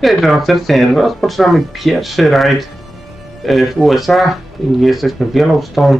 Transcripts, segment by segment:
Cześć, serdecznie. Rozpoczynamy pierwszy rajd e, w USA. Jesteśmy w Yellowstone.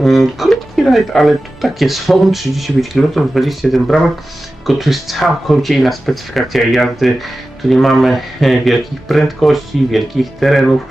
Mm, Krótki rajd, ale tu takie są. 35 km, 21 bramek. Tylko tu jest całkowicie inna specyfikacja jazdy. Tu nie mamy e, wielkich prędkości, wielkich terenów.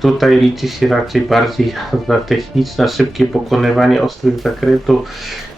Tutaj liczy się raczej bardziej jazda techniczna, szybkie pokonywanie ostrych zakrętów,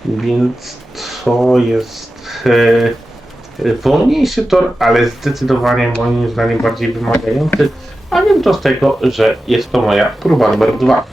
więc to jest e, wolniejszy tor, ale zdecydowanie moim zdaniem bardziej wymagający. A wiem to z tego, że jest to moja próba numer dwa.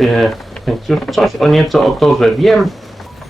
E, Więc już coś o nieco o torze wiem.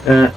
E,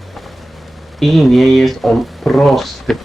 I nie jest on prosty.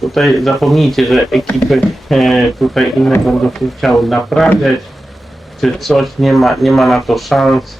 Tutaj zapomnijcie, że ekipy e, tutaj inne będą chciały naprawiać, czy coś, nie ma, nie ma na to szans.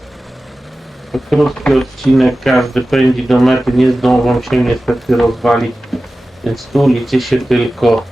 Krótki odcinek, każdy pędzi do mety, nie zdążą się niestety rozwalić, więc tu liczy się tylko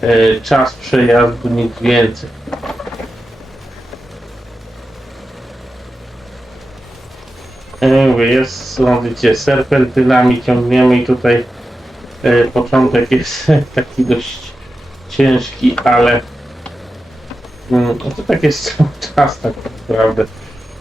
e, czas przejazdu, nic więcej. E, jest, są wiecie, serpentynami ciągniemy i tutaj e, początek jest taki dość ciężki, ale mm, no to tak jest cały czas tak naprawdę.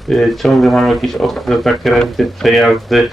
Y, ciągle mam jakieś ostre zakręty, przejazdy.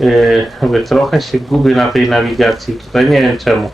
Y, Mówię, trochę się gubię na tej nawigacji. Tutaj nie wiem czemu.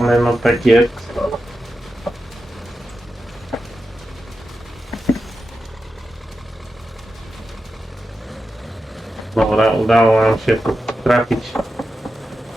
Ale no tak jest. Dobra, udało nam się trafić.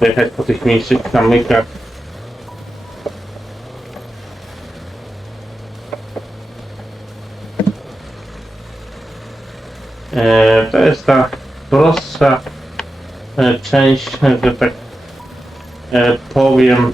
Jechać po tych mniejszych kamykach. E, to jest ta prostsza e, część, że tak e, powiem.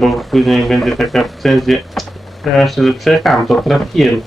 Bo później będzie taka recenzja. Ja myślę, że przejechałem, to trafiłem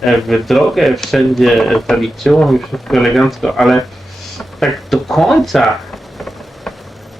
e, w drogę, wszędzie zaliczyło mi wszystko elegancko, ale tak do końca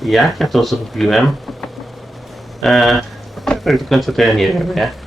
jak ja to zrobiłem, e, tak do końca to ja nie wiem, nie?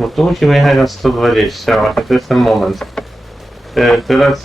No tu musimy jechać na 120, właśnie to jest ten moment. E, teraz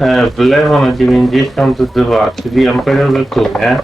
e, w lewo na 92, czyli ja bym powiedział, że tu, nie?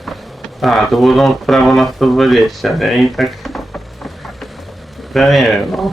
A, tu będą w prawo na 120, nie? I tak... Ja nie wiem, no.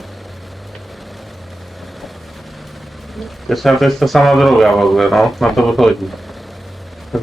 Zresztą to jest ta sama droga w ogóle, no. Na to wychodzi.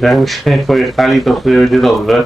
Jakbyśmy pojechali, to sobie będzie dobrze.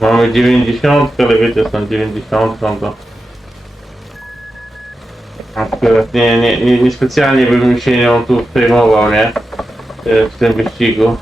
Mamy 90, ale wiecie, są 90, no to... Akurat nie, nie, nie, nie specjalnie bym się nią tu przejmował, nie? E, W tym wyścigu.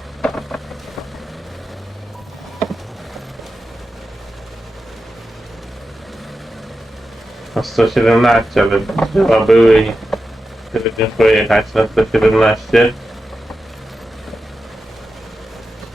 Na 117, ale chyba były i będziemy pojechać na 117.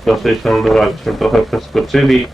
162, żeśmy trochę przeskoczyli.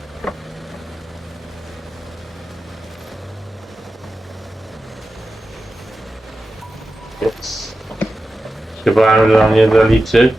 Więc się bałem, że on nie zaliczy.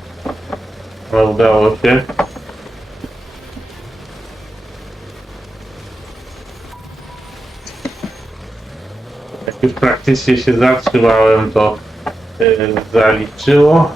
Ale udało się. Jak już praktycznie się zatrzymałem, to yy, zaliczyło.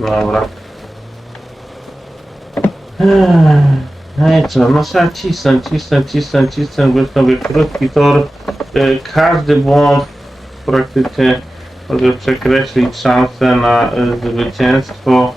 Dobra. No i co, no trzeba cisnąć, cisnąć, cisnąć, cisnąć, bo sobie krótki tor, e, każdy błąd praktycznie może przekreślić szansę na e, zwycięstwo.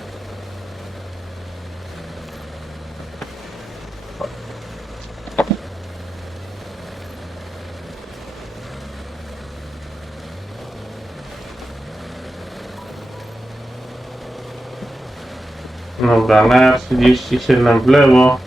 Dobra, na 37 w lewo.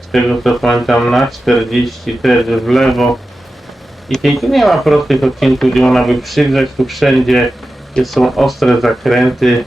Z tego co pamiętam na 40 też w lewo. I tej tu nie ma prostych odcinków, gdzie można by przygrzać. Tu wszędzie są ostre zakręty.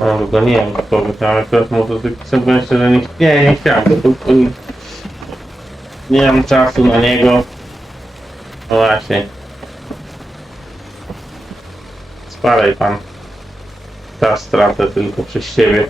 O, tylko nie wiem gotowych, ale akurat motocykl sobie myślę, że nie, nie, nie chciałem, nie mam czasu na niego. No właśnie. Spalaj pan. Ta stratę tylko przez siebie.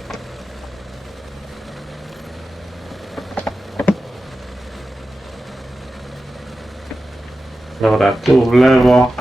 Dobra, tu w lewo.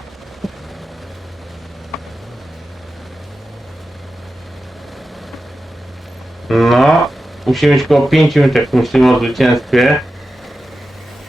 No, musimy mieć około 5 minut, jak myślimy o zwycięstwie.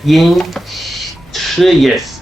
5, 3 jest.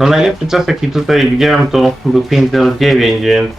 No najlepszy czas jaki tutaj widziałem to był 5.09, więc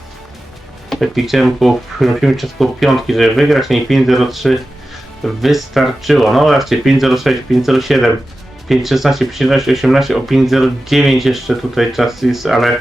jak liczyłem koło, musimy mieć czas koło piątki, żeby wygrać, nie 5.03 wystarczyło. No zobaczcie, 5.06, 5.07, 5.16, 5.17, 18, o 5.09 jeszcze tutaj czas jest, ale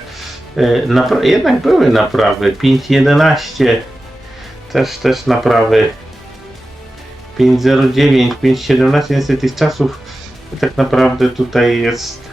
e, jednak były naprawy. 5.11 też, też naprawy. 5.09, 5.17, niestety tych czasów tak naprawdę tutaj jest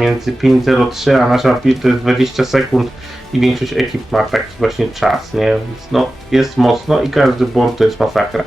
między 5.03 a nasza pit to jest 20 sekund i większość ekip ma taki właśnie czas, nie? Więc no, jest mocno i każdy błąd to jest masakra.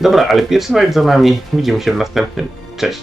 Dobra, ale pierwszy rajd za nami. Widzimy się w następnym. Cześć.